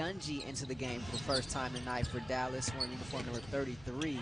Dungy into the game for the first time tonight for Dallas, wearing uniform number 33.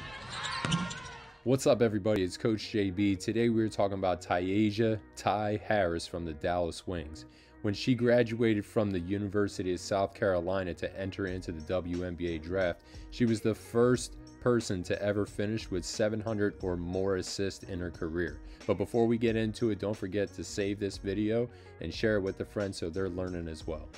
What's up, everybody? It's Coach JB. Today we are talking about Tyasha Ty Harris from the Dallas Wings. When she graduated from the University of South Carolina to enter into the WNBA draft, she was the first person to ever finish with 700 or more assists in her career. But before we get into it, don't forget to save this video and share it with a friend so they're learning as well.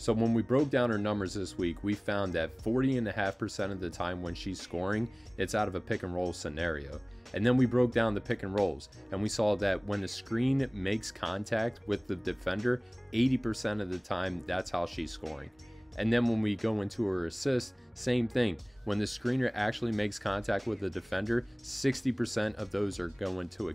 So when we broke down her numbers this week, we found that 40.5% of the time when she's scoring, it's out of a pick and roll scenario. And then we broke down the pick and rolls, and we saw that when the screen makes contact with the defender, 80% of the time, that's how she's scoring. And then when we go into her assist, same thing. When the screener actually makes contact with the defender, 60% of those are going to a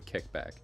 kickback.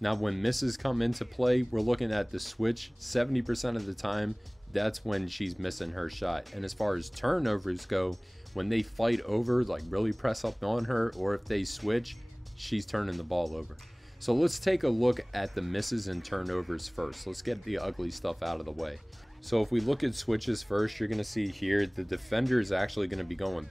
Now, when misses come into play, we're looking at the switch 70% of the time that's when she's missing her shot. And as far as turnovers go, when they fight over, like really press up on her, or if they switch, she's turning the ball over. So let's take a look at the misses and turnovers first. Let's get the ugly stuff out of the way. So if we look at switches first, you're going to see here the defender is actually going to be going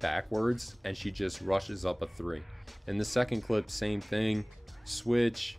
backwards and she just rushes up a three. In the second clip, same thing, switch,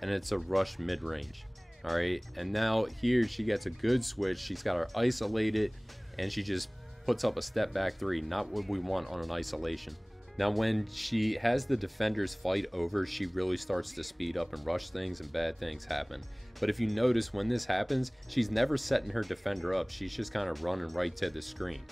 and it's a rush mid-range. All right. And now here she gets a good switch. She's got her isolated and she just puts up a step back three. Not what we want on an isolation. Now, when she has the defenders fight over, she really starts to speed up and rush things, and bad things happen. But if you notice, when this happens, she's never setting her defender up. She's just kind of running right to the screen.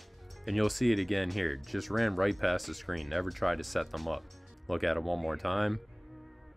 And you'll see it again here. Just ran right past the screen, never tried to set them up. Look at it one more time.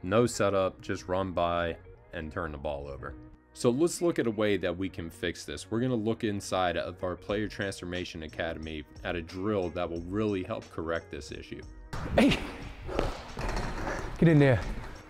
No setup, just run by, and turn the ball over. So let's look at a way that we can fix this. We're going to look inside of our Player Transformation Academy at a drill that will really help correct this issue. Hey, get in there.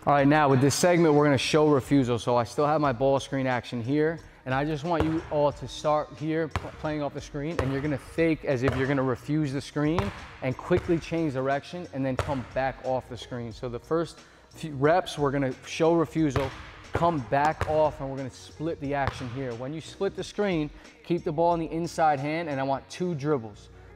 All right, now with this segment, we're going to show refusal. So I still have my ball screen action here. And I just want you all to start here playing off the screen and you're gonna fake as if you're gonna refuse the screen and quickly change direction and then come back off the screen. So the first few reps, we're gonna show refusal, come back off and we're gonna split the action here. When you split the screen, keep the ball in the inside hand and I want two dribbles.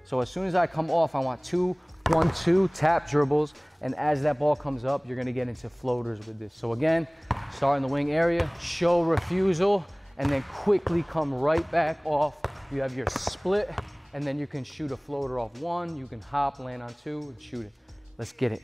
So as soon as I come off, I want two, one, two, tap dribbles. And as that ball comes up, you're gonna get into floaters with this. So again, start in the wing area, show refusal, and then quickly come right back off. You have your split, and then you can shoot a floater off one, you can hop, land on two, and shoot it. Let's get it.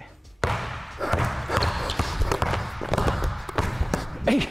Hey,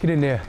get in there.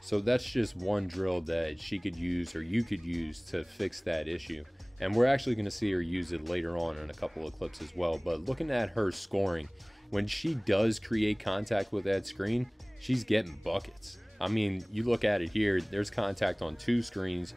So that's just one drill that she could use or you could use to fix that issue. And we're actually going to see her use it later on in a couple of clips as well. But looking at her scoring, when she does create contact with that screen, she's getting buckets. I mean, you look at it here, there's contact on two screens,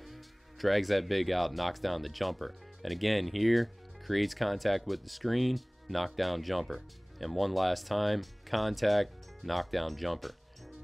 drags that big out, knocks down the jumper. And again, here, creates contact with the screen, knockdown jumper. And one last time, contact, knockdown jumper.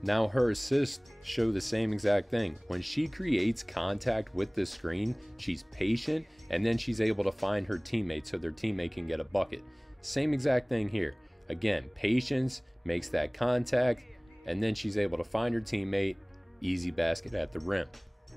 Now her assists show the same exact thing. When she creates contact with the screen, she's patient and then she's able to find her teammate so their teammate can get a bucket. Same exact thing here. Again, patience makes that contact and then she's able to find her teammate, easy basket at the rim.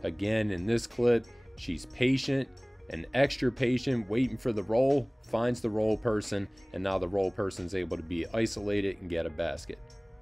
Again, in this clip, she's patient and extra patient, waiting for the roll, finds the roll person, and now the roll person's able to be isolated and get a basket.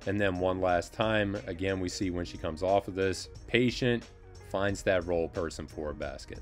And then one last time, again, we see when she comes off of this, patient, finds that roll person for a basket.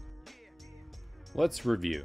Let's review.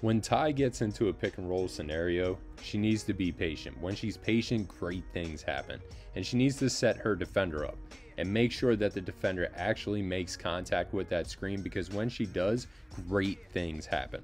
When Ty gets into a pick and roll scenario, she needs to be patient. When she's patient, great things happen. And she needs to set her defender up and make sure that the defender actually makes contact with that screen because when she does, great things happen.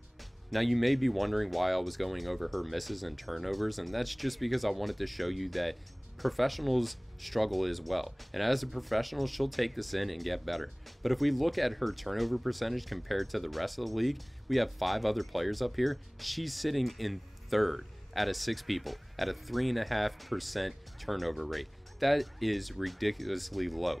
Now you may be wondering why I was going over her misses and turnovers and that's just because I wanted to show you that professionals struggle as well. And as a professional, she'll take this in and get better. But if we look at her turnover percentage compared to the rest of the league, we have five other players up here. She's sitting in third out of six people at a three and a half percent turnover rate. That is ridiculously low.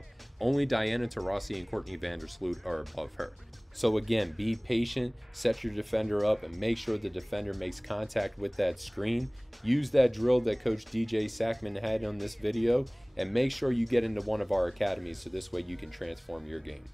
Only Diana Taurasi and Courtney Vandersloot are above her. So again, be patient, set your defender up, and make sure the defender makes contact with that screen. Use that drill that Coach DJ Sackmann had on this video, and make sure you get into one of our academies so this way you can transform your game.